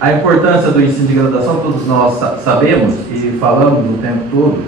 A importância do ensino de graduação, todos nós sabemos e falamos o tempo todo,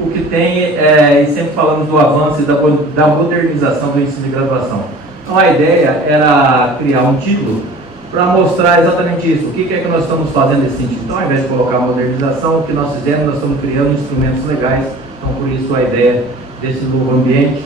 o que tem, é, e sempre falamos do avanço e da, da modernização do ensino de graduação. Então a ideia era criar um título para mostrar exatamente isso, o que, é que nós estamos fazendo nesse sentido. Então, ao invés de colocar modernização, o que nós fizemos, nós estamos criando instrumentos legais, então por isso a ideia desse novo ambiente.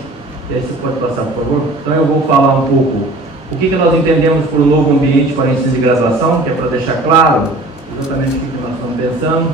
E aí você pode passar, por favor? Então eu vou falar um pouco o que, que nós entendemos por novo ambiente para ensino de graduação, que é para deixar claro exatamente o que, que nós estamos pensando.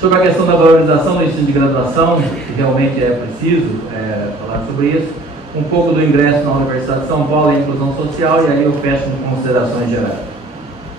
Sobre a questão da valorização do ensino de graduação, que realmente é preciso é, falar sobre isso um pouco do ingresso na Universidade de São Paulo e inclusão social, e aí eu fecho com considerações gerais.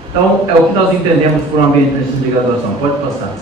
Então, é o que nós entendemos por um ambiente de ensino de graduação. Pode passar.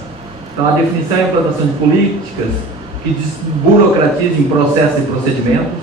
Então, a definição e implantação de políticas que desburocratizem processos e procedimentos,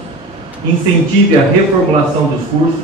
incentive a reformulação dos cursos,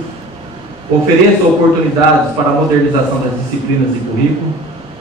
ofereça oportunidades para a modernização das disciplinas e currículo,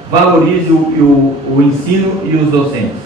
valorize o, o, o ensino e os docentes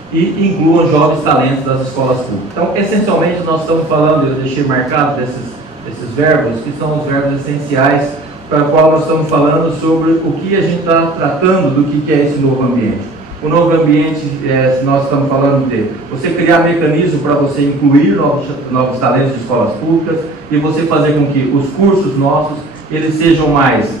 e incluam jovens talentos das escolas públicas. Então, essencialmente, nós estamos falando, eu deixei marcado desses, desses verbos, que são os verbos essenciais para o qual nós estamos falando sobre o que a gente está tratando do que, é esse novo ambiente. O novo ambiente, é, nós estamos falando de você criar mecanismos para você incluir novos, novos talentos de escolas públicas e você fazer com que os cursos nossos eles sejam mais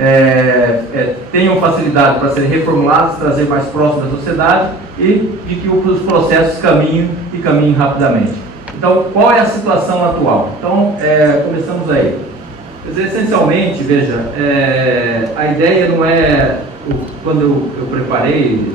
é, é, tenham facilidade para serem reformulados, trazer mais próximo da sociedade e de que os processos caminhem e caminhem rapidamente. Então, qual é a situação atual? Então, é, começamos aí. Quer dizer, essencialmente, veja, é, a ideia não é, quando eu, eu, preparei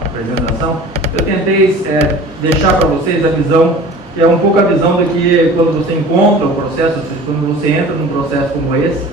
apresentação, eu tentei é, deixar para vocês a visão, que é um pouco a visão de que quando você encontra o processo, ou seja, quando você entra num processo como esse,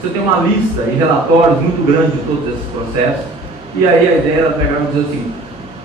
você tem uma lista e relatórios muito grandes de todos esses processos, e aí a ideia era pegar e dizer assim,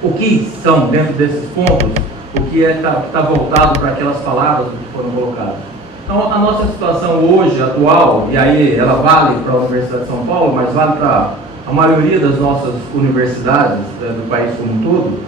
o que são dentro desses pontos, o que está é, tá voltado para aquelas palavras que foram colocadas. Então, a nossa situação hoje, atual, e aí ela vale para a Universidade de São Paulo, mas vale para a maioria das nossas universidades né, do país como um todo,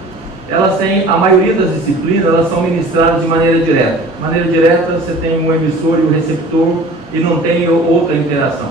elas têm, a maioria das disciplinas, elas são ministradas de maneira direta. De maneira direta, você tem um emissor e um receptor e não tem outra interação.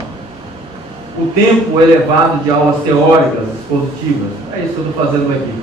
O tempo elevado de aulas teóricas, expositivas, é isso que eu estou fazendo aqui.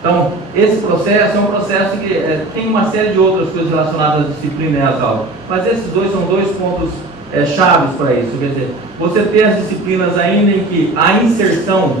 Então, esse processo é um processo que é, tem uma série de outras coisas relacionadas à disciplina e às aulas, mas esses dois são dois pontos é, chaves para isso. Quer dizer, você ter as disciplinas ainda em que a inserção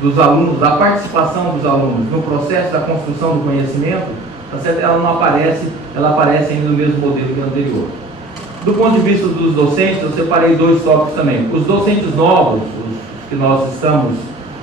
dos alunos, da participação dos alunos no processo da construção do conhecimento, tá ela não aparece, ela aparece ainda no mesmo modelo que o anterior. Do ponto de vista dos docentes, eu separei dois tópicos também. Os docentes novos, os que nós estamos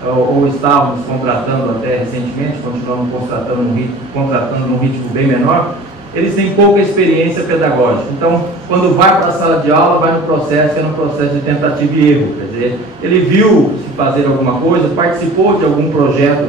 ou, ou estávamos contratando até recentemente, continuamos contratando num ritmo, contratando num ritmo bem menor, eles têm pouca experiência pedagógica. Então, quando vai para a sala de aula, vai no processo, é no processo de tentativa e erro. Quer dizer, ele viu se fazer alguma coisa, participou de algum projeto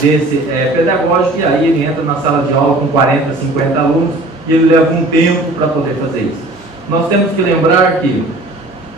desse é, pedagógico e aí ele entra na sala de aula com 40, 50 alunos e ele leva um tempo para poder fazer isso. Nós temos que lembrar que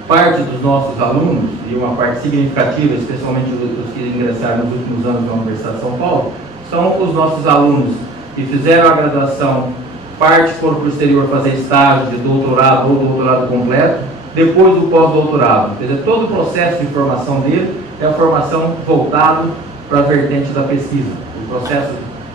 parte dos nossos alunos, e uma parte significativa, especialmente os que ingressaram nos últimos anos na Universidade de São Paulo, são os nossos alunos que fizeram a graduação parte foram para o exterior fazer estágio de doutorado ou doutorado completo, depois do pós-doutorado. Quer dizer, todo o processo de formação dele é a formação voltado para a vertente da pesquisa. O processo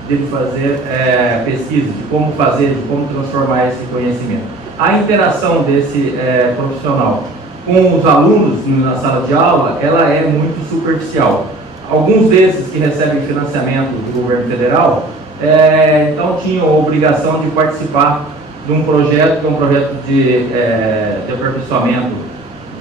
dele fazer é, pesquisa, de como fazer, de como transformar esse conhecimento. A interação desse é, profissional com os alunos na sala de aula, ela é muito superficial. Alguns desses que recebem financiamento do governo federal é, então tinham a obrigação de participar de um projeto, que é um projeto de, é, de aperfeiçoamento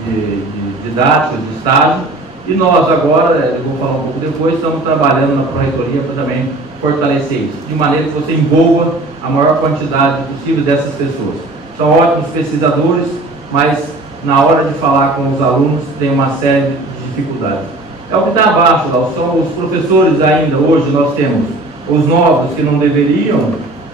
de, de didático, de estágio, e nós agora, é, eu vou falar um pouco depois, estamos trabalhando na Proreitoria para também fortalecer isso, de maneira que você envolva a maior quantidade possível dessas pessoas. São ótimos pesquisadores, mas na hora de falar com os alunos tem uma série de dificuldades. É o que está abaixo são os professores ainda, hoje nós temos os novos que não deveriam,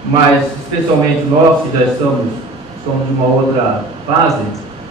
mas especialmente nós que já estamos, estamos de uma outra fase,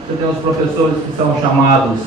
você tem os professores que são chamados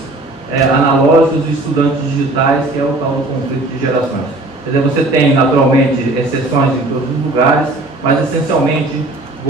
é, analógicos e estudantes digitais, que é o tal do conflito de gerações. Quer dizer, você tem naturalmente exceções em todos os lugares, mas essencialmente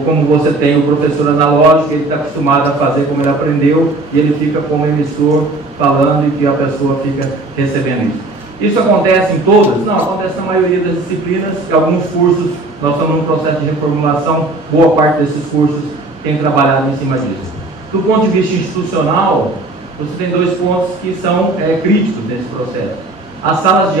como você tem o professor analógico, ele está acostumado a fazer como ele aprendeu e ele fica como emissor falando e que a pessoa fica recebendo isso. Isso acontece em todas? Não, acontece na maioria das disciplinas, e alguns cursos, nós estamos num processo de reformulação, boa parte desses cursos tem trabalhado em cima disso. Do ponto de vista institucional, você tem dois pontos que são é, críticos nesse processo. As salas de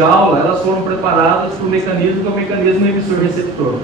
aula, elas foram preparadas para o mecanismo que é o mecanismo emissor-receptor.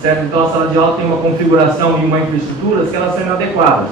Certo? Então a sala de aula tem uma configuração e uma infraestrutura que elas são inadequadas.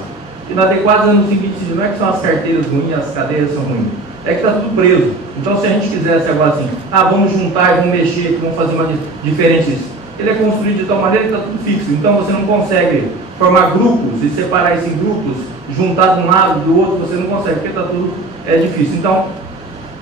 Inadequadas no seguinte não é que são as carteiras ruins, as cadeiras são ruins, é que está tudo preso. Então se a gente quisesse agora assim, ah, vamos juntar, vamos mexer, vamos fazer uma diferente isso. Ele é construído de tal maneira que está tudo fixo. Então você não consegue formar grupos e separar isso em grupos, juntar de um lado do outro, você não consegue, porque está tudo é difícil. Então,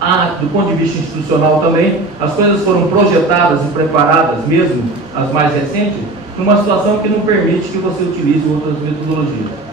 ah, do ponto de vista institucional também, as coisas foram projetadas e preparadas, mesmo as mais recentes, numa situação que não permite que você utilize outras metodologias.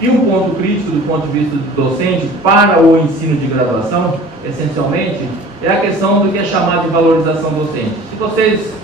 E um ponto crítico do ponto de vista do docente para o ensino de graduação, essencialmente, é a questão do que é chamado de valorização docente. Se vocês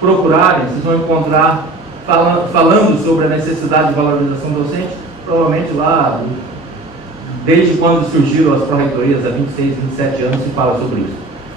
procurarem, vocês vão encontrar falando, falando sobre a necessidade de valorização docente, provavelmente lá desde quando surgiram as pró-reitorias, há 26, 27 anos, se fala sobre isso.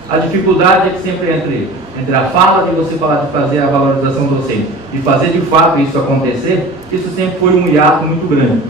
A dificuldade é que sempre entre, entre a fala de você falar de fazer a valorização docente e fazer de fato isso acontecer, isso sempre foi um hiato muito grande.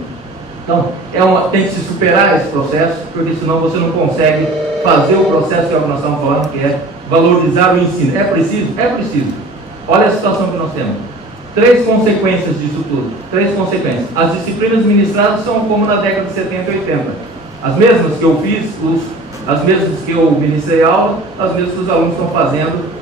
Então, é uma, tem que se superar esse processo, porque senão você não consegue fazer o processo que nós estamos falando, que é valorizar o ensino. É preciso? É preciso. Olha a situação que nós temos. Três consequências disso tudo. Três consequências. As disciplinas ministradas são como na década de 70 e 80. As mesmas que eu fiz, os, as mesmas que eu ministrei aula, as mesmas que os alunos estão fazendo.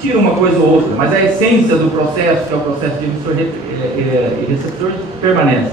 Tira uma coisa ou outra, mas a essência do processo, que é o processo de emissor e receptor, permanece.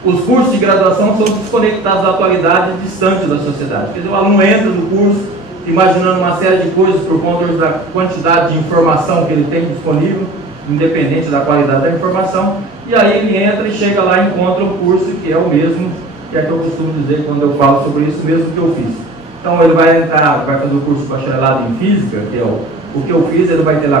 Os cursos de graduação são desconectados da atualidade e distantes da sociedade. Quer dizer, o aluno entra no curso imaginando uma série de coisas por conta da quantidade de informação que ele tem disponível, independente da qualidade da informação, e aí ele entra e chega lá e encontra um curso que é o mesmo, que é que eu costumo dizer quando eu falo sobre isso, mesmo que eu fiz. Então ele vai entrar, vai fazer o curso bacharelado em física, que é o, o que eu fiz, ele vai ter lá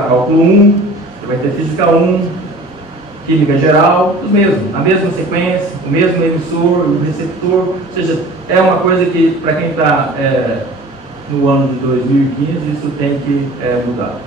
cálculo 1, ele vai ter física 1, química geral, os mesmos, a mesma sequência, o mesmo emissor, o receptor, ou seja, é uma coisa que para quem está é, no ano de 2015 isso tem que é, mudar.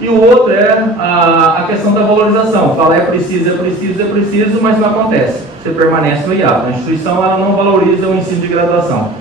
E o outro é a, a questão da valorização. Fala é preciso, é preciso, é preciso, mas não acontece. Você permanece no IAP. A instituição ela não valoriza o ensino de graduação.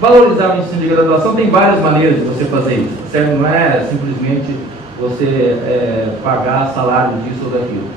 Valorizar o ensino de graduação tem várias maneiras de você fazer isso. Certo? Não é simplesmente você é, pagar salário disso ou daquilo.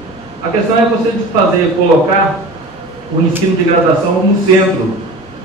A questão é você fazer, colocar o ensino de graduação no centro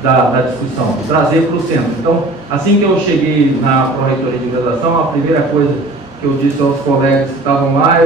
da, da discussão, trazer para o centro. Então, assim que eu cheguei na Pró-Reitoria de Graduação, a primeira coisa que eu disse aos colegas que estavam lá,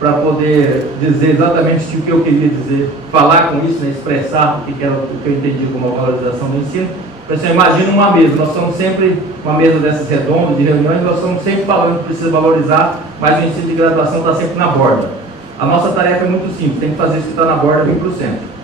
para poder dizer exatamente o que eu queria dizer, falar com isso, né, expressar o que era o que eu entendi como a valorização do ensino. Pessoal, imagina uma mesa, nós estamos sempre, uma mesa dessas redondas, de reuniões, nós estamos sempre falando que precisa valorizar, mas o ensino de graduação está sempre na borda. A nossa tarefa é muito simples, tem que fazer que está na borda vir para o centro.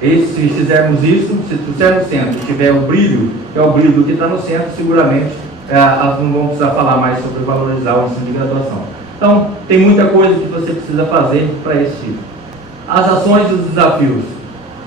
E se fizermos isso, se trouxer no centro tiver o brilho, que é o brilho do que está no centro, seguramente é, não vão precisar falar mais sobre valorizar o ensino de graduação. Então, tem muita coisa que você precisa fazer para esse tipo. As ações e os desafios.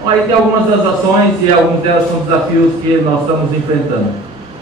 Aí tem algumas das ações e algumas delas são desafios que nós estamos enfrentando.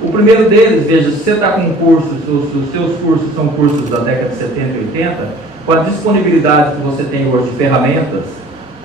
O primeiro deles, veja, se você está com cursos, se os seus cursos são cursos da década de 70 e 80, com a disponibilidade que você tem hoje de ferramentas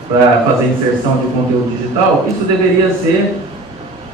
para fazer inserção de conteúdo digital, isso deveria ser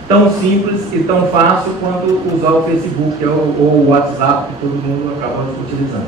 tão simples e tão fácil quanto usar o Facebook ou, ou o WhatsApp que todo mundo acaba utilizando.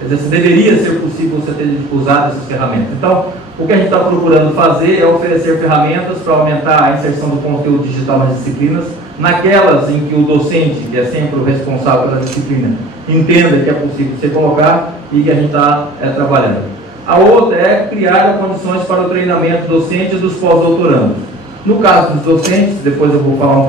Quer dizer, deveria ser possível você ter usado essas ferramentas. Então, o que a gente está procurando fazer é oferecer ferramentas para aumentar a inserção do conteúdo digital nas disciplinas, naquelas em que o docente, que é sempre o responsável pela disciplina, entenda que é possível você colocar e que a gente está é, trabalhando. A outra é criar condições para o treinamento docente dos pós-doutorandos. No caso dos docentes, depois eu vou falar um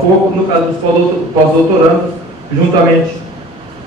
pouco, no caso dos pós-doutorandos, juntamente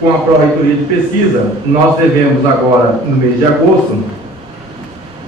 com a Pró-Reitoria de Pesquisa, nós devemos agora, no mês de agosto,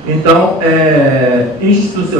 então, é,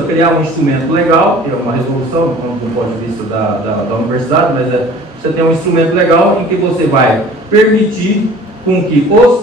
criar um instrumento legal, que é uma resolução, do ponto de vista da, da, da universidade, mas é, você tem um instrumento legal em que você vai permitir com que os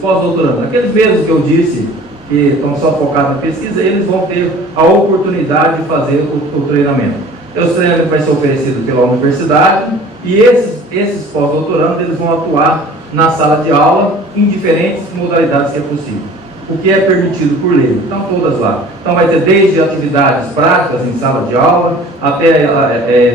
pós-doutorandos, aqueles mesmos que eu disse, que estão só focados na pesquisa, eles vão ter a oportunidade de fazer o, o treinamento. Esse treinamento vai ser oferecido pela universidade e esses, esses pós-doutorandos eles vão atuar na sala de aula em diferentes modalidades que é possível. O que é permitido por lei. Então, todas lá. Então, vai ter desde atividades práticas em sala de aula, até é, é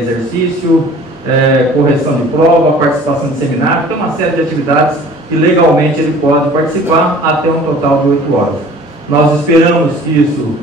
exercício, é, correção de prova, participação de seminário, tem uma série de atividades que legalmente ele pode participar até um total de oito horas. Nós esperamos que isso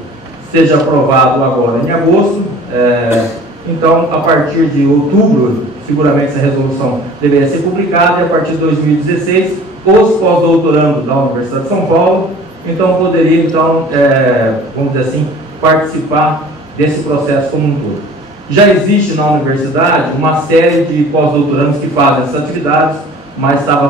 seja aprovado agora em agosto. É, então, a partir de outubro, seguramente essa resolução deveria ser publicada e a partir de 2016, os pós-doutorandos da Universidade de São Paulo, então poderiam, então, é, vamos dizer assim, participar desse processo como um todo. Já existe na universidade uma série de pós-doutorandos que fazem essas atividades, mas estava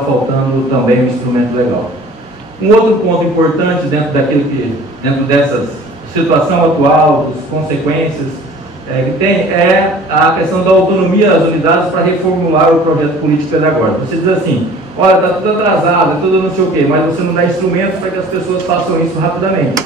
faltando também um instrumento legal. Um outro ponto importante dentro daquilo que, dentro dessa situação atual, das consequências é, que tem, é a questão da autonomia das unidades para reformular o projeto político pedagógico. Você diz assim, olha, está tudo atrasado, tudo não sei o quê, mas você não dá instrumentos para que as pessoas façam isso rapidamente.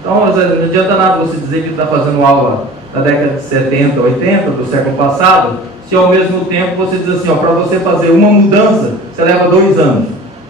Então, não adianta nada você dizer que está fazendo aula da década de 70, 80, do século passado, se ao mesmo tempo você diz assim, para você fazer uma mudança, você leva dois anos.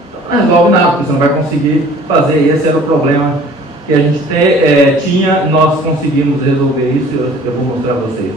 Então, não resolve nada, porque você não vai conseguir fazer. Esse era o problema que a gente te, é, tinha, nós conseguimos resolver isso, eu, eu vou mostrar a vocês.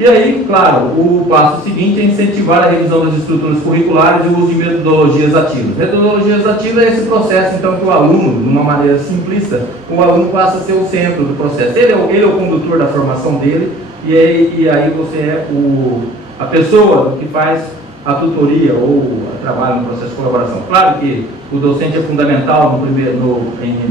E aí, claro, o passo seguinte é incentivar a revisão das estruturas curriculares e o uso de metodologias ativas. Metodologias ativas é esse processo, então, que o aluno, de uma maneira simplista, o aluno passa a ser o centro do processo. Ele é o, ele é o condutor da formação dele, e aí, e aí você é o, a pessoa que faz a tutoria ou trabalha no processo de colaboração. Claro que o docente é fundamental no primeiro, no, em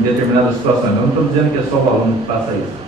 determinadas situações, eu não estou dizendo que é só o aluno que faça isso.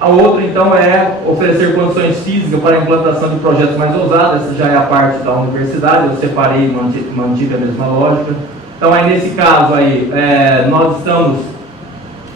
A outra, então, é oferecer condições físicas para a implantação de projetos mais ousados. Essa já é a parte da universidade, eu separei e mantive, mantive a mesma lógica. Então, aí, nesse caso, aí, é, nós estamos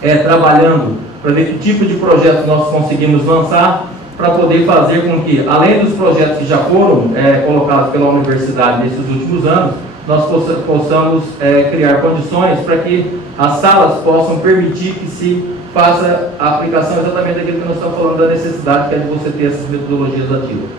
é, trabalhando para ver que tipo de projetos nós conseguimos lançar para poder fazer com que, além dos projetos que já foram é, colocados pela universidade nesses últimos anos, nós possamos é, criar condições para que as salas possam permitir que se faça a aplicação exatamente daquilo que nós estamos falando da necessidade que é de você ter essas metodologias ativas.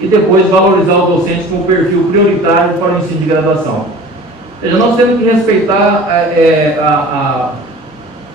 E depois valorizar o docente como perfil prioritário para o ensino de graduação. Ou seja, nós temos que respeitar é, a,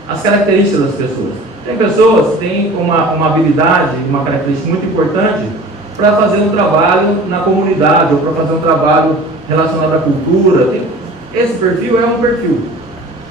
a, as características das pessoas. Tem pessoas que têm uma, uma habilidade, uma característica muito importante para fazer um trabalho na comunidade ou para fazer um trabalho relacionado à cultura. Esse perfil é um perfil.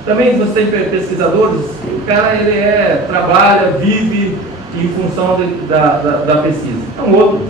Também você tem pesquisadores, o cara ele é, trabalha, vive em função de, da, da, da, pesquisa. Então outro.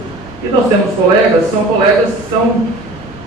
E nós temos colegas, são colegas que são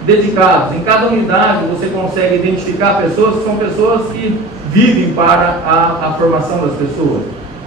dedicados. Em cada unidade você consegue identificar pessoas que são pessoas que vivem para a, a formação das pessoas.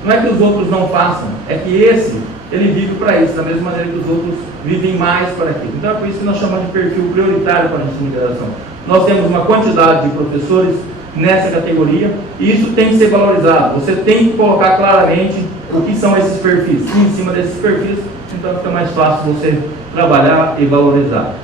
Não é que os outros não façam, é que esse, ele vive para isso, da mesma maneira que os outros vivem mais para aquilo. Então é por isso que nós chamamos de perfil prioritário para a ensino de graduação. Nós temos uma quantidade de professores nessa categoria e isso tem que ser valorizado. Você tem que colocar claramente o que são esses perfis. E em cima desses perfis, então fica mais fácil você trabalhar e valorizar.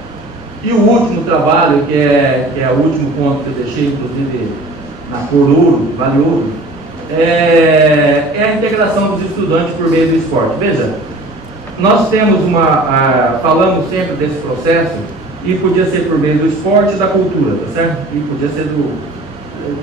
E o último trabalho, que é, que é o último ponto que eu deixei, inclusive, na cor ouro, vale ouro, é, é a integração dos estudantes por meio do esporte. Veja, nós temos uma, a, falamos sempre desse processo, e podia ser por meio do esporte e da cultura, tá certo? E podia ser do,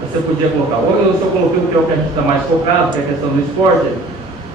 você podia colocar, ou eu só coloquei o que é o que a gente está mais focado, que é a questão do esporte,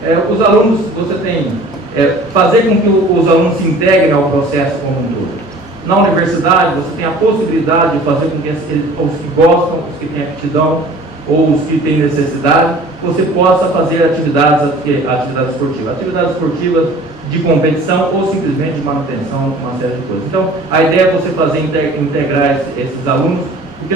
é, os alunos, você tem, é, fazer com que os alunos se integrem ao processo como um todo. Na universidade, você tem a possibilidade de fazer com que os que gostam, os que têm aptidão, ou os que têm necessidade, você possa fazer atividades, atividades esportivas. Atividades esportivas de competição ou simplesmente de manutenção, uma série de coisas. Então, a ideia é você fazer integrar esses alunos o que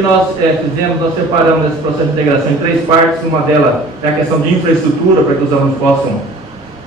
nós é, fizemos, nós separamos esse processo de integração em três partes. Uma delas é a questão de infraestrutura, para que os alunos possam,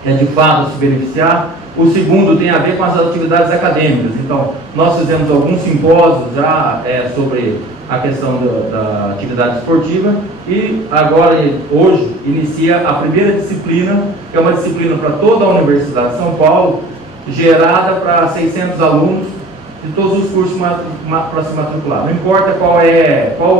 é, de fato, se beneficiar. O segundo tem a ver com as atividades acadêmicas. Então, nós fizemos alguns simpósios já é, sobre a questão da, da, atividade esportiva e agora, hoje, inicia a primeira disciplina, que é uma disciplina para toda a Universidade de São Paulo, gerada para 600 alunos de todos os cursos para se matricular. Não importa qual é, qual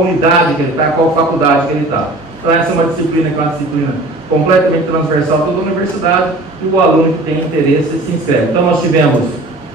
unidade que ele está, qual faculdade que ele está. Então essa é uma disciplina que é uma disciplina completamente transversal a toda a universidade e o aluno que tem interesse se inscreve. Então nós tivemos,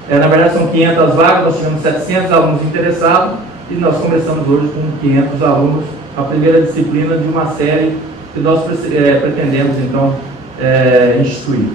é, na verdade são 500 vagas, nós tivemos 700 alunos interessados e nós começamos hoje com 500 alunos, a primeira disciplina de uma série que nós é, pretendemos então é, instituir.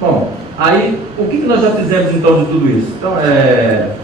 Bom, aí o que, que nós já fizemos então de tudo isso? Então, é,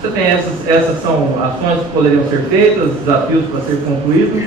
você tem essas, essas são ações que poderiam ser feitas, desafios para ser concluídos,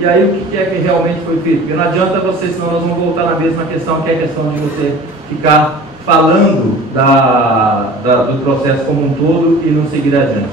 e aí o que é que realmente foi feito? Porque não adianta você, senão nós vamos voltar na mesma questão, que é a questão de você ficar falando da, da, do processo como um todo e não seguir adiante.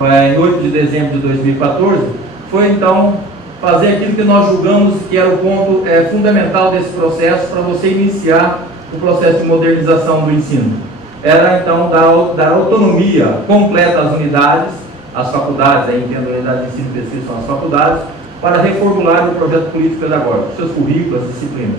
Em 8 de dezembro de 2014, foi então fazer aquilo que nós julgamos que era o ponto é, fundamental desse processo para você iniciar o processo de modernização do ensino. Era então dar, dar autonomia completa às unidades, às faculdades, aí entendo a unidade de ensino pesquisa são as faculdades, para reformular o projeto político pedagógico, seus currículos, as disciplinas.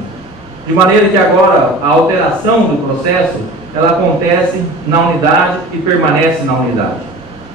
De maneira que agora a alteração do processo ela acontece na unidade e permanece na unidade.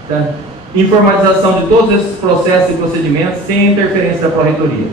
Tá? Informatização de todos esses processos e procedimentos sem interferência da Pró-Reitoria.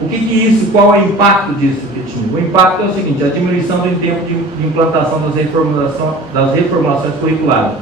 O que, que isso, qual é o impacto disso que tinha? O impacto é o seguinte, a diminuição do tempo de, implantação das, reformulação, das reformulações curriculares.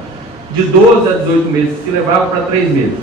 De 12 a 18 meses que levava para 3 meses.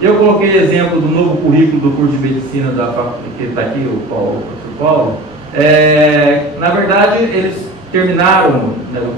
Eu coloquei exemplo do novo currículo do curso de medicina da que está aqui, o Paulo, o Paulo. É, na verdade, eles terminaram, né, eu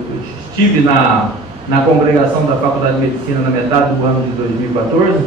estive na, na congregação da Faculdade de Medicina na metade do ano de 2014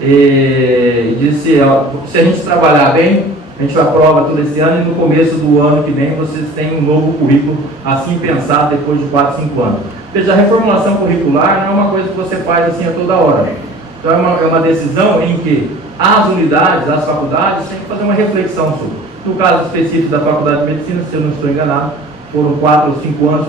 e, e disse, ó, se a gente trabalhar bem, a gente aprova todo esse ano e no começo do ano que vem vocês têm um novo currículo assim pensado depois de 4, 5 anos. Veja, a reformulação curricular não é uma coisa que você faz assim a toda hora. Então é uma, é uma decisão em que as unidades, as faculdades, têm que fazer uma reflexão sobre. No caso específico da Faculdade de Medicina, se eu não estou enganado, foram quatro ou cinco anos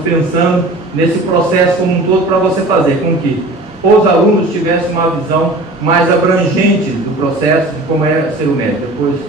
pensando nesse processo como um todo para você fazer com que os alunos tivessem uma visão mais abrangente do processo de como é ser o médico. Depois,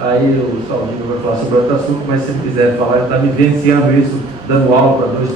aí o Saldino vai falar sobre outro assunto, mas se quiser falar, ele está vivenciando isso, dando aula para dois,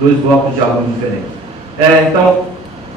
dois blocos de alunos diferentes. É, então,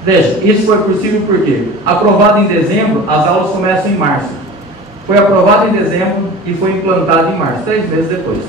Veja, isso foi possível porque, aprovado em dezembro, as aulas começam em março. Foi aprovado em dezembro e foi implantado em março, três meses depois.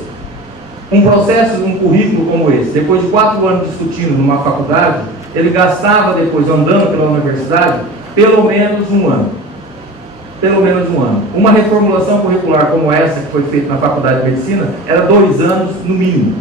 Um processo, um currículo como esse, depois de quatro anos discutindo numa faculdade, ele gastava depois, andando pela universidade, pelo menos um ano. Pelo menos um ano. Uma reformulação curricular como essa, que foi feita na Faculdade de Medicina, era dois anos no mínimo.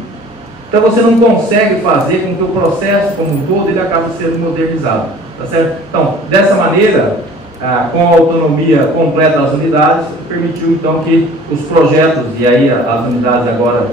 Então você não consegue fazer com que o processo como um todo ele acabe sendo modernizado. Tá certo? Então, dessa maneira, ah, com a autonomia completa das unidades, permitiu então que os projetos, e aí as unidades agora,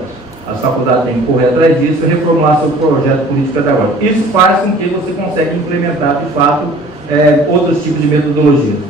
as faculdades têm que correr atrás disso, reformular seu projeto político pedagógico. Isso faz com que você consiga implementar de fato é, outros tipos de metodologias.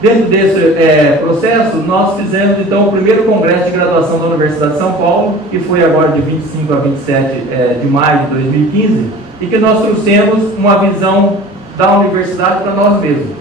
Dentro desse é, processo, nós fizemos então o primeiro congresso de graduação da Universidade de São Paulo, que foi agora de 25 a 27 é, de maio de 2015, e que nós trouxemos uma visão da universidade para nós mesmos.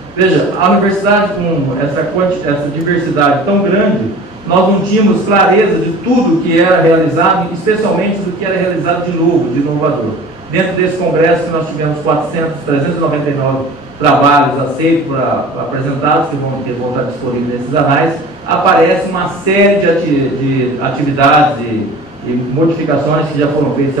Veja, a universidade com essa, essa diversidade tão grande, nós não tínhamos clareza de tudo que era realizado, especialmente do que era realizado de novo, de inovador. Dentro desse congresso, nós tivemos 400, 399 trabalhos aceitos para apresentados, que vão, que vão estar disponíveis nesses anais, aparece uma série de, ati de atividades e, e, modificações que já foram feitas em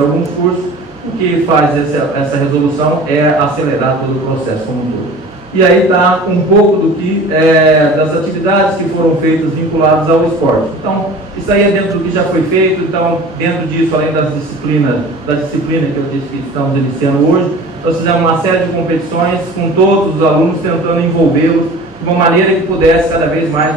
alguns cursos. O que faz essa, essa resolução é acelerar todo o processo como um todo. E aí está um pouco do que é, das atividades que foram feitas vinculadas ao esporte. Então, isso aí é dentro do que já foi feito, então, dentro disso, além das disciplinas, da disciplina que eu disse que estamos iniciando hoje, nós fizemos uma série de competições com todos os alunos, tentando envolvê-los de uma maneira que pudesse cada vez mais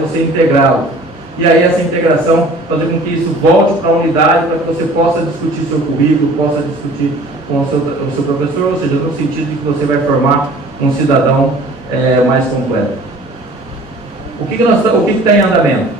você integrá-los. E aí essa integração fazer com que isso volte para a unidade, para que você possa discutir seu currículo, possa discutir com o seu, o seu professor, ou seja, no sentido de que você vai formar um cidadão é, mais completo. O que, que, nós, o que, que está em andamento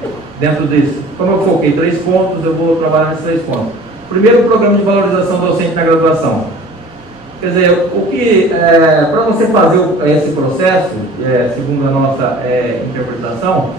dentro disso? Como eu foquei três pontos, eu vou trabalhar nesses três pontos. Primeiro, o programa de valorização docente na graduação. Quer dizer, o que, é, para você fazer esse processo, é, segundo a nossa é, interpretação,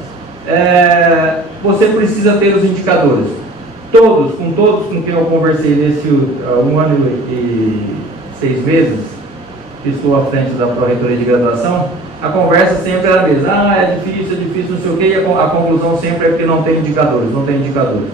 é, você precisa ter os indicadores. Todos, com todos com quem eu conversei nesse um ano e seis meses, que estou à frente da Pró-Reitoria de Graduação, a conversa sempre era a mesma. Ah, é difícil, é difícil, não sei o quê, e a, a conclusão sempre é que não tem indicadores, não tem indicadores.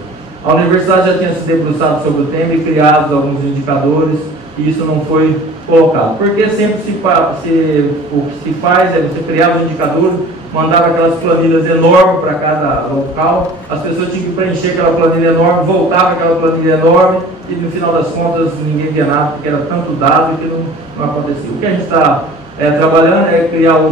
A universidade já tinha se debruçado sobre o tema e criado alguns indicadores, e isso não foi colocado. Porque sempre se, se, o que se faz é você criar os indicadores, mandava aquelas planilhas enormes para cada local, as pessoas tinham que preencher aquela planilha enorme, voltava aquela planilha enorme, e no final das contas ninguém via nada, porque era tanto dado que não, não acontecia. O que a gente está é, trabalhando é criar o,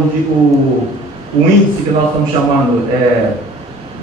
o, o, índice que nós estamos chamando, é,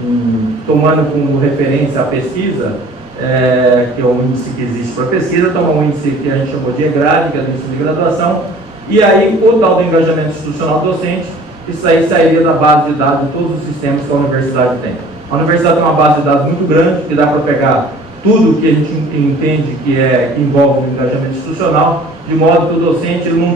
um, tomando como referência a pesquisa, é, que é o índice que existe para pesquisa, então é um índice que a gente chamou de EGRAD, que é o índice de graduação, e aí o tal do engajamento institucional docente, isso aí sairia da base de dados de todos os sistemas que a universidade tem. A universidade tem uma base de dados muito grande, que dá para pegar tudo que a gente entende que, é, que envolve o engajamento institucional, de modo que o docente ele não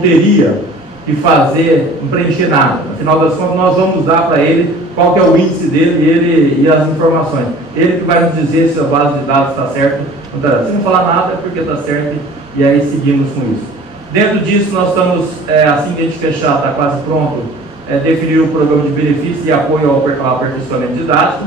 teria que fazer, não preencher nada. Afinal das contas, nós vamos dar para ele qual é o índice dele e, ele, e as informações. Ele que vai nos dizer se a base de dados está certa ou está Se não falar nada, é porque está certo e aí seguimos com isso. Dentro disso, nós estamos, é, assim que a gente fechar, está quase pronto, é, definir o programa de benefícios e apoio ao aperfeiçoamento didático.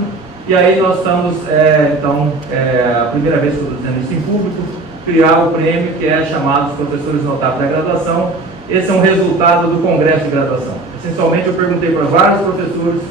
E aí nós estamos, é, então, é, a primeira vez que estou dizendo isso em público, criar o prêmio que é chamado os professores notáveis da graduação. Esse é um resultado do congresso de graduação. Essencialmente eu perguntei para vários professores,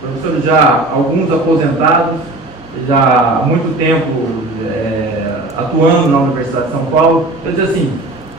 professores já, alguns aposentados, já há muito tempo é, atuando na Universidade de São Paulo, eu disse assim,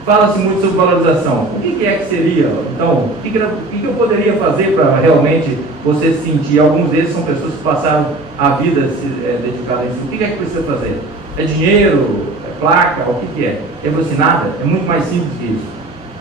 fala-se muito sobre valorização. O que, é que seria? Então, o que, que, eu, poderia fazer para realmente você se sentir? Alguns deles são pessoas que passaram a vida se é, dedicada a isso. O que, que é que precisa fazer? É dinheiro? É placa? O que, que é? É você nada? É muito mais simples que isso.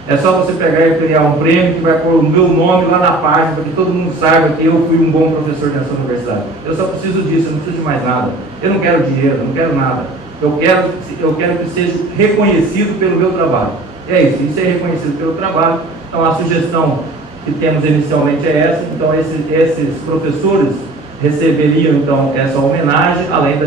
É só você pegar e criar um prêmio que vai pôr o meu nome lá na página para que todo mundo saiba que eu fui um bom professor nessa universidade. Eu só preciso disso, eu não preciso de mais nada. Eu não quero dinheiro, não quero nada. Eu quero, eu quero que seja reconhecido pelo meu trabalho. É isso, isso é reconhecido pelo trabalho. Então a sugestão que temos inicialmente é essa. Então esses, esses professores receberiam então essa homenagem, além da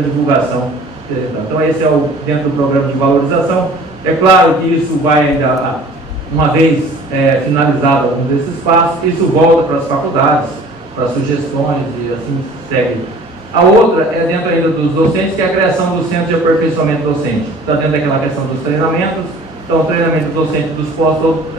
divulgação. Então esse é o dentro do programa de valorização. É claro que isso vai ainda, uma vez é, finalizado algum desses passos, isso volta para as faculdades, para sugestões e assim segue a outra é dentro ainda dos docentes, que é a criação do centro de aperfeiçoamento docente. Está dentro daquela questão dos treinamentos. Então, treinamento docente dos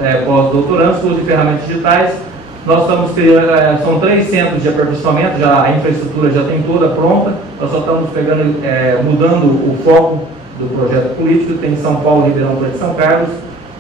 é, pós-doutorandos, uso de ferramentas digitais. Nós estamos criando, é, são três centros de aperfeiçoamento, já, a infraestrutura já tem toda pronta. Nós só estamos pegando, é, mudando o foco do projeto político. Tem São Paulo, Ribeirão Preto e São Carlos.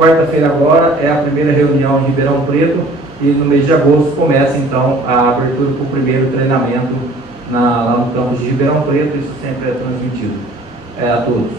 Quarta-feira agora é a primeira reunião em Ribeirão Preto e no mês de agosto começa então a abertura para o primeiro treinamento na, lá no campus de Ribeirão Preto, isso sempre é transmitido é, a todos.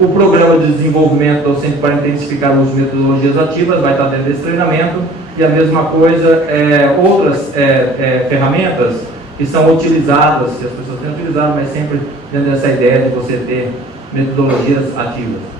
O programa de desenvolvimento docente para intensificar as metodologias ativas vai estar dentro desse treinamento e a mesma coisa, é, outras é, é, ferramentas que são utilizadas, que as pessoas têm utilizado, mas sempre dentro dessa ideia de você ter metodologias ativas.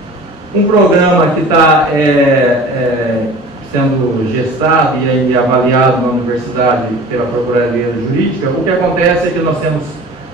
Um programa que está é, é, sendo gestado e aí avaliado na universidade pela Procuradoria Jurídica, o que acontece é que nós temos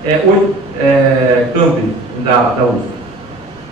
é, oito é, campi da, da USP.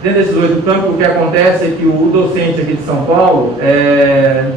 Dentro desses oito campos, o que acontece é que o docente aqui de São Paulo, é,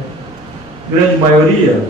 grande maioria,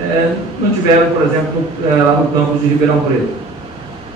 é, não tiveram, por exemplo, é, lá no campus de Ribeirão Preto.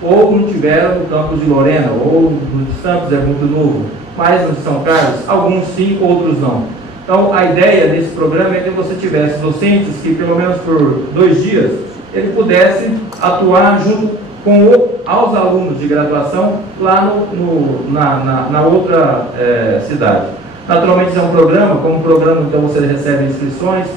Ou não tiveram no campus de Lorena, ou no de Santos é muito novo. Mas no São Carlos, alguns sim, outros não. Então, a ideia desse programa é que você tivesse docentes que, pelo menos por dois dias, ele pudesse atuar junto com o, aos alunos de graduação lá no, no, na, na, na, outra é, cidade. Naturalmente, isso é um programa, como programa, então você recebe inscrições,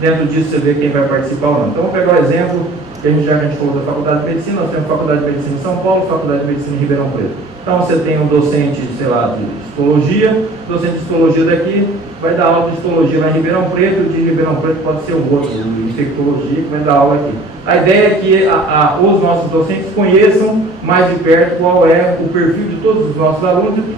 dentro disso você vê quem vai participar ou não. Então, vou pegar o exemplo que a gente já falou da Faculdade de Medicina, nós temos Faculdade de Medicina em São Paulo, Faculdade de Medicina em Ribeirão Preto. Então você tem um docente, sei lá, de histologia, docente de histologia daqui vai dar aula de histologia lá em Ribeirão Preto, de Ribeirão Preto pode ser o outro, de infectologia, que vai dar aula aqui. A ideia é que a, a, os nossos docentes conheçam mais de perto qual é o perfil de todos os nossos alunos e o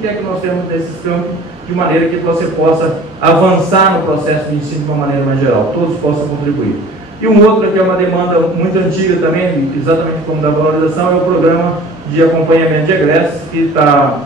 que é que nós temos nesses campos, de maneira que você possa avançar no processo de ensino de uma maneira mais geral, todos possam contribuir. E um outro que é uma demanda muito antiga também, exatamente como da valorização, é o programa de acompanhamento de egressos que, tá,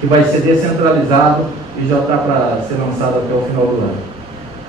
que vai ser descentralizado e já está para ser lançado até o final do ano.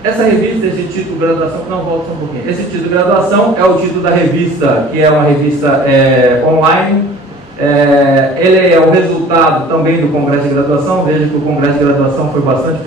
essa revista, esse título graduação, não, volta um pouquinho. Esse título graduação é o título da revista, que é uma revista é, online. É, ele é o resultado também do Congresso de Graduação. Veja que o Congresso de Graduação foi bastante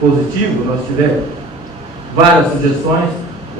positivo, nós tivemos várias sugestões.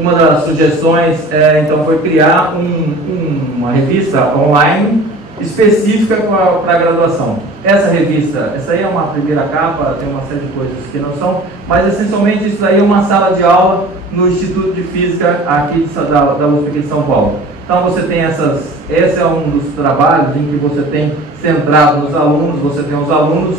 Uma das sugestões, é, então, foi criar um, um, uma revista online específica para a graduação. Essa revista, essa aí é uma primeira capa, tem uma série de coisas que não são, mas essencialmente isso aí é uma sala de aula no Instituto de Física aqui de, da, da USP de São Paulo. Então você tem essas, esse é um dos trabalhos em que você tem centrado nos alunos, você tem os alunos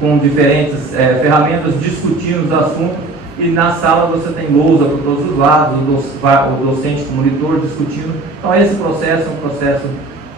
com diferentes é, ferramentas discutindo os assuntos e na sala você tem lousa para todos os lados, o docente com monitor discutindo. Então esse processo é um processo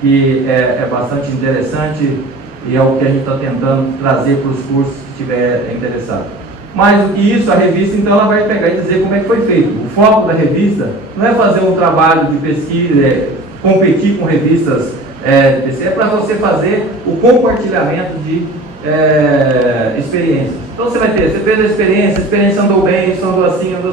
que é, é bastante interessante e é o que a gente está tentando trazer para os cursos que estiver interessado. Mais do que isso, a revista então ela vai pegar e dizer como é que foi feito. O foco da revista não é fazer um trabalho de pesquisa, é competir com revistas é, é para você fazer o compartilhamento de é, experiências. Então você vai ter, você fez a experiência, a experiência andou bem, isso andou assim, andou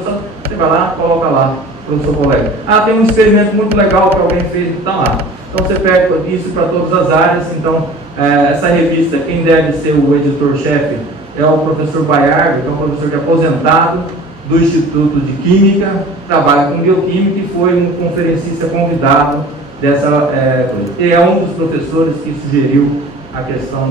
assim, você vai lá, coloca lá para o seu colega. Ah, tem um experimento muito legal que alguém fez, está lá. Então você pega isso para todas as áreas. Então, é, essa revista, quem deve ser o editor-chefe é o professor Baiardo, que é um professor de aposentado do Instituto de Química, trabalha com bioquímica e foi um conferencista convidado dessa é, coisa. E é um dos professores que sugeriu a questão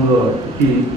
do que,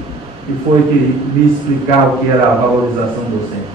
que foi que me explicar o que era a valorização docente.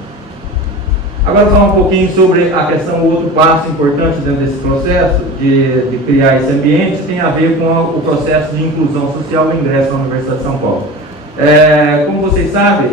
Agora falar um pouquinho sobre a questão, o outro passo importante dentro desse processo de, de criar esse ambiente tem a ver com o processo de inclusão social e ingresso à Universidade de São Paulo. É, como vocês sabem,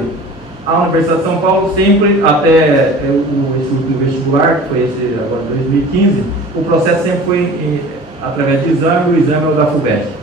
a Universidade de São Paulo sempre, até é, o, último vestibular, que foi esse agora 2015, o processo sempre foi em, através de exame, o exame é o da FUVEST.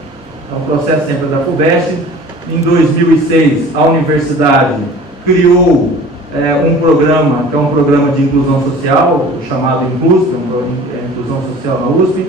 Então o processo sempre é da FUVEST. Em 2006, a universidade criou é, um programa, que é um programa de inclusão social, chamado INCLUSP, um, é, Inclusão Social na USP,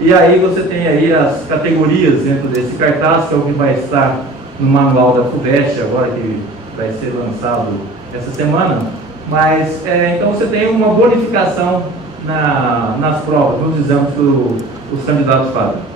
e aí você tem aí as categorias dentro desse cartaz, que é o que vai estar no manual da FUVEST, agora que vai ser lançado essa semana, mas é, então você tem uma bonificação na, nas provas, nos exames que os candidatos fazem.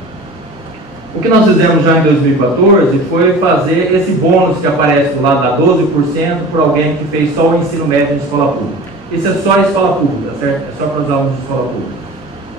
O que nós fizemos já em 2014 foi fazer esse bônus que aparece do lado da 12% para alguém que fez só o ensino médio em escola pública. Isso é só escola pública, certo? É só para os alunos de escola pública.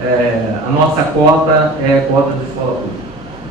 É, a nossa cota é cota de escola pública.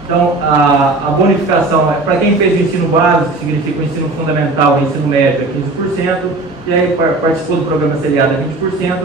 Então, a, a bonificação, é para quem fez o ensino básico, que significa o ensino fundamental e ensino médio, é 15%, e aí participou do programa seriado é 20%,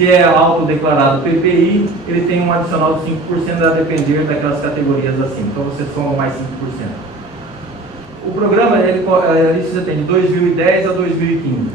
se é autodeclarado PPI, ele tem um adicional de 5% a depender daquelas categorias acima. Então você soma mais 5%. O programa, ele, ele você tem de 2010 a 2015.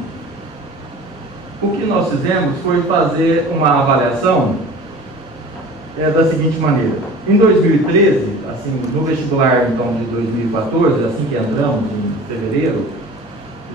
O que nós fizemos foi fazer uma avaliação é, da seguinte maneira. Em 2013, assim, no vestibular então, de 2014, assim que entramos, em fevereiro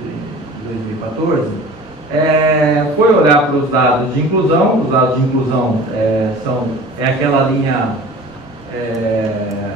de 2014, é, foi olhar para os dados de inclusão, os dados de inclusão é, são, é aquela linha, é,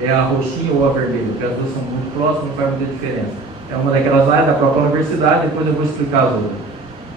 é, a roxinha ou a vermelha, porque as duas são muito próximas, não faz muita diferença. É uma daquelas áreas da própria universidade, depois eu vou explicar as outras.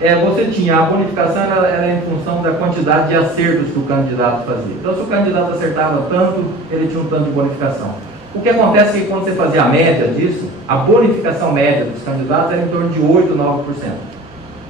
É, você tinha a bonificação era, era em função da quantidade de acertos que o candidato fazia. Então, se o candidato acertava tanto, ele tinha um tanto de bonificação. O que acontece é que quando você fazia a média disso, a bonificação média dos candidatos era em torno de 8, 9%.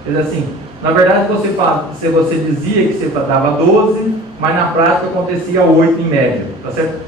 Ele assim, na verdade você, se você dizia que você dava 12, mas na prática acontecia 8 em média, tá certo?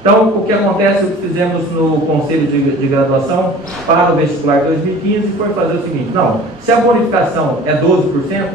Então, o que acontece, o que fizemos no Conselho de, de Graduação para o vestibular 2015 foi fazer o seguinte, não, se a bonificação é 12%,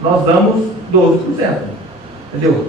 nós damos 12%, entendeu?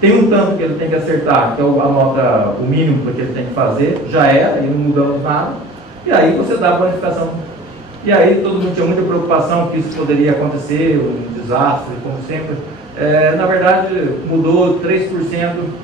Tem um tanto que ele tem que acertar, que é a nota, o mínimo que ele tem que fazer, já era, e não mudamos nada, e aí você dá a bonificação e aí todo mundo tinha muita preocupação que isso poderia acontecer, um desastre, como sempre. É, na verdade, mudou 3%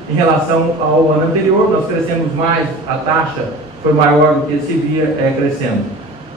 em relação ao ano anterior, nós crescemos mais, a taxa foi maior do que se via é, crescendo.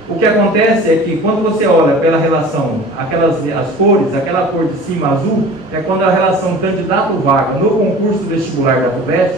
O que acontece é que quando você olha pela relação, aquelas as cores, aquela cor de cima azul, é quando a relação candidato-vaga no concurso vestibular da FUVEST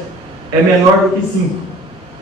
é menor do que 5.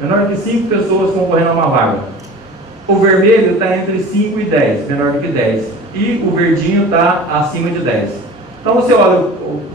Menor do que 5 pessoas concorrendo a uma vaga. O vermelho está entre 5 e 10, menor do que 10. e o verdinho está acima de 10. Então você olha,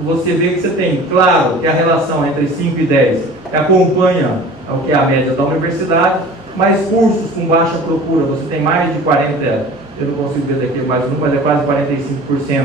você vê que você tem, claro, que a relação entre 5 e 10 acompanha o que é a média da universidade, mas cursos com baixa procura, você tem mais de 40, eu não consigo ver daqui mais um, mas é quase 45%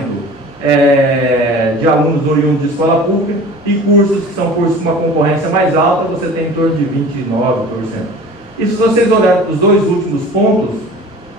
é, de alunos oriundos de escola pública e cursos que são cursos com uma concorrência mais alta, você tem em torno de 29%. E se vocês olharem os dois últimos pontos,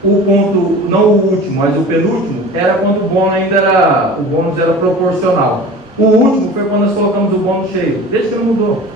o ponto, não o último, mas o penúltimo, era quando o bônus ainda era, o bônus era proporcional. O último foi quando nós colocamos o bônus cheio, desde que não mudou.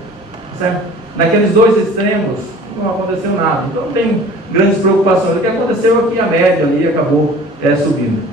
Certo? Naqueles dois extremos, não aconteceu nada. Então não tem grandes preocupações. O que aconteceu é que a média ali acabou é, subindo.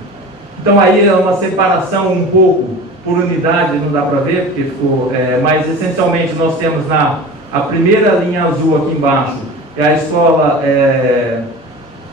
Então aí é uma separação um pouco por unidade, não dá para ver, porque ficou. É, mas essencialmente nós temos na a primeira linha azul aqui embaixo, é a escola é,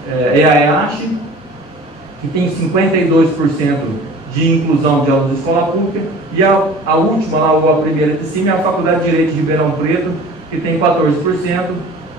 é, a EASH, que tem 52% de inclusão de alunos de escola pública, e a, a última, lá, a primeira de cima, é a Faculdade de Direito de Ribeirão Preto, que tem 14%.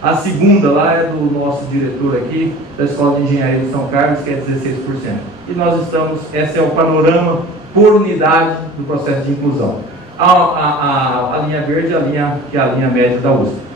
A segunda lá é do nosso diretor aqui, da Escola de Engenharia de São Carlos, que é 16%. E nós estamos, esse é o panorama por unidade do processo de inclusão. A, a, a, a linha verde é a linha, que é a linha média da USP.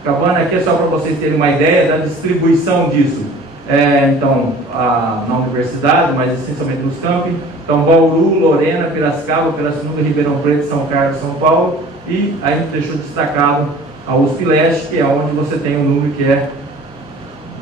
Acabando aqui é só para vocês terem uma ideia da distribuição disso. É, então, a, na universidade, mas essencialmente nos campi. Então, Bauru, Lorena, Piracicaba, Pirassununga, Ribeirão Preto, São Carlos, São Paulo. E a gente deixou destacado a USP Leste, que é onde você tem um número que é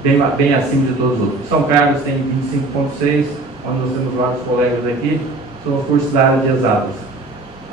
bem, bem acima de todos os outros. São Carlos tem 25,6, onde nós temos vários colegas aqui, são os cursos da área de exatas.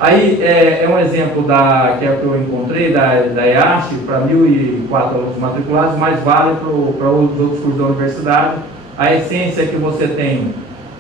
Aí é, é, um exemplo da, que, é que eu encontrei da, da EASH para 1.004 alunos matriculados, mas vale para os outros cursos da universidade. A essência que você tem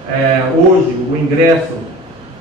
é, hoje o ingresso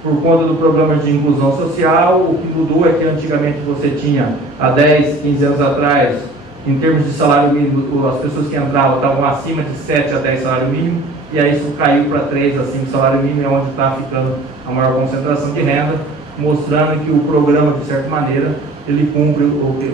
por conta do programa de inclusão social. O que mudou é que antigamente você tinha, há 10, 15 anos atrás, em termos de salário mínimo, as pessoas que entravam estavam acima de 7 a 10 salário mínimo, e aí isso caiu para 3 a 5 salário mínimo, é onde está ficando a maior concentração de renda, mostrando que o programa, de certa maneira, ele cumpre o que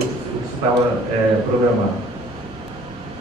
estava é, programado.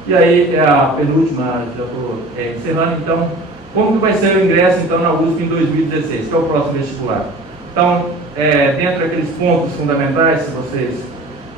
E aí, é a penúltima, já estou é, encerrando, então, como que vai ser o ingresso, então, na USP em 2016, que é o próximo vestibular? Então, é, dentro daqueles pontos fundamentais, se vocês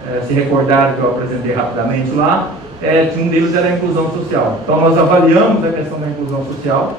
é, se recordarem que eu apresentei rapidamente lá, é, um deles era a inclusão social. Então, nós avaliamos a questão da inclusão social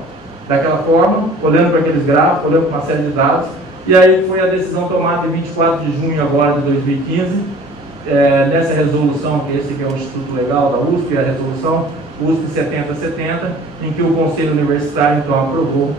daquela forma, olhando para aqueles gráficos, olhando para uma série de dados, e aí foi a decisão tomada em 24 de junho agora de 2015, é, nessa resolução, esse que é o Instituto Legal da USP, a resolução USP 7070, em que o Conselho Universitário então aprovou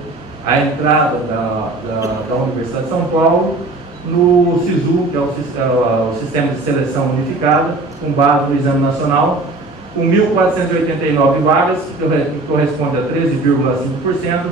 a entrada da, da, da Universidade de São Paulo no SISU, que é o, é o, Sistema de Seleção Unificada, com base no Exame Nacional, com 1.489 vagas, que corresponde a 13,5%,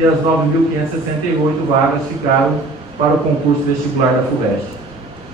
e as 9.568 vagas ficaram para o concurso vestibular da FUVEST.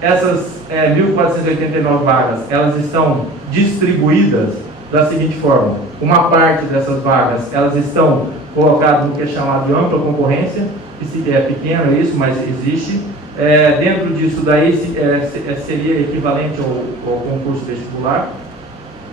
Essas é, 1.489 vagas, elas estão distribuídas da seguinte forma: uma parte dessas vagas elas estão colocadas no que é chamado de ampla concorrência, que é pequeno isso, mas existe. É, dentro disso daí é, é, seria equivalente ao, ao, concurso vestibular.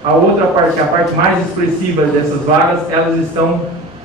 A outra parte, a parte mais expressiva dessas vagas, elas estão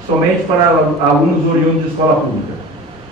somente para alunos oriundos de escola pública.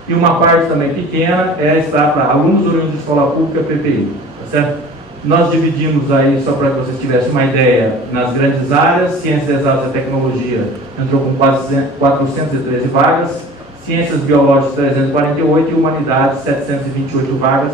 E uma parte também pequena é está para alunos oriundos de escola pública PPI, tá certo? Nós dividimos aí, só para que vocês tivessem uma ideia, nas grandes áreas, Ciências Exatas e Tecnologia entrou com quase 413 vagas, Ciências Biológicas 348 e Humanidades 728 vagas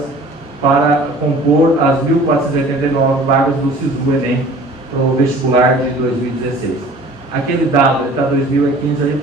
para compor as 1.489 vagas do SISU Enem para o vestibular de 2016. Aquele dado está 2015 aí,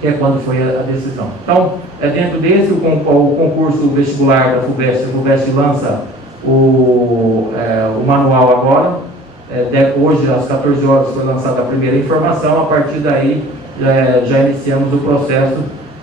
que é quando foi a decisão. Então, é dentro desse o, concurso vestibular da FUVEST, a FUVEST lança o, é, o manual agora. É, hoje, às 14 horas, foi lançada a primeira informação. A partir daí, já, já iniciamos o processo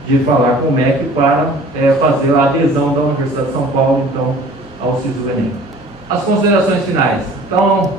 de falar com o MEC para é, fazer a adesão da Universidade de São Paulo, então, ao CISO Enem. As considerações finais. Então,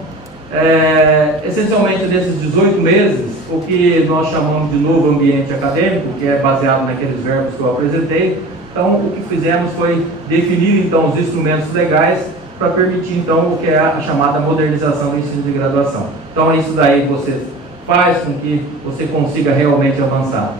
é, essencialmente, nesses 18 meses, o que nós chamamos de novo ambiente acadêmico, que é baseado naqueles verbos que eu apresentei, então, o que fizemos foi definir então os instrumentos legais para permitir então o que é a chamada modernização do ensino de graduação. Então, é isso daí que você faz com que você consiga realmente avançar.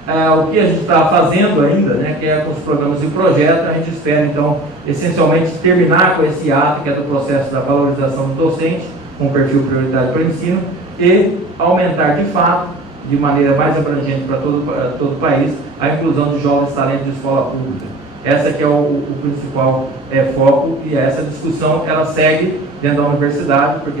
é, o que a gente está fazendo ainda, né, que é com os programas e projetos, a gente espera então essencialmente terminar com esse ato que é do processo da valorização do docente, com perfil prioritário para o ensino, e aumentar de fato, de maneira mais abrangente para todo, para todo o país, a inclusão de jovens talentos de escola pública. Essa que é o, o principal é, foco e essa discussão ela segue dentro da universidade, porque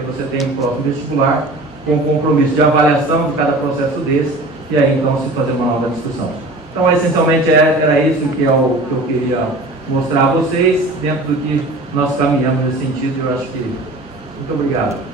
você tem o próprio vestibular com compromisso de avaliação de cada processo desse e aí então se fazer uma nova discussão. Então, essencialmente é, era isso que, é o, que eu queria mostrar a vocês, dentro do que nós caminhamos nesse sentido, eu acho que. Muito obrigado.